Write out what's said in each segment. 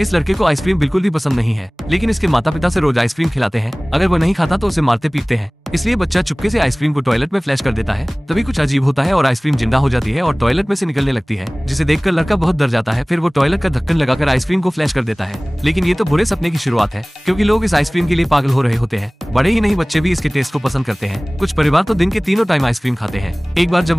इस लड़के को आइसक्रीम बिल्कुल भी पसंद नहीं है, लेकिन इसके माता पिता से रोज आइसक्रीम खिलाते हैं। अगर वो नहीं खाता तो उसे मारते पीटते हैं। इसलिए बच्चा चुपके से आइसक्रीम को टॉयलेट में फ्लैश कर देता है। तभी कुछ अजीब होता है और आइसक्रीम ज़िंदा हो जाती है और टॉयलेट में से निकलने लगती है, जिसे देखकर लड़का बहुत डर जाता है। फिर वो टॉयलेट का ढक्कन लगाकर आइसक्रीम को फ्लैश कर देता है। लेकिन ये तो बुरे सपने की शुरुआत है, क्योंकि लोग इस आइसक्रीम के लिए पागल हो रहे होते हैं। बड़े ही नहीं, बच्चे भी इसके टेस्ट को पसंद करते हैं। कुछ परिवार तो दिन के तीनों टाइम आइसक्रीम खाते हैं। एक बार जब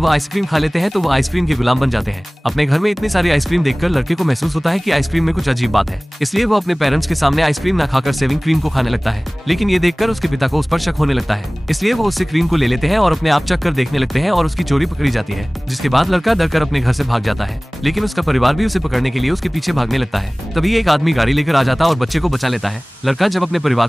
वो आइसक्रीम खा लेते हैं तो वो आइसक्रीम के गुलाम बन जाते हैं। अपने घर में इतनी सारी आइसक्रीम देखकर लड़के को महसूस होता है की आइसक्रीम में कुछ अजीब बात है। इसलिए वो अपने पेरेंट्स के सामने आइसक्रीम न खाकर सेविंग क्रीम को खाने लगता है। लेकिन ये देखकर उसके पिता को उस पर शक होने लगता है। इसलिए वो उससे क्रीम को ले लेते हैं और अपने आप चक कर देखने लगते हैं और उसकी चोरी पकड़ी जाती है, जिसके बाद लड़का डर कर अपने घर से भाग जाता है। लेकिन उसका परिवार भी उसे पकड़ने के लिए उसके पीछे भागने लगता है। तभी एक आदमी गाड़ी लेकर आ जाता और बच्चे को बचा लेता है। लड़का जब अपने परिवार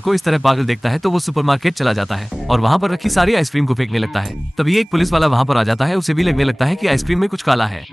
को इस तरह पागल देखता है तो वो सुपरमार्केट चला जाता है और वहाँ पर रखी सारी आइसक्रीम को फेंकने लगता है। तभी एक पुलिस वाला वहाँ पर आ जाता है, उसे भी लगने लगता है की आइसक्रीम में कुछ काला है।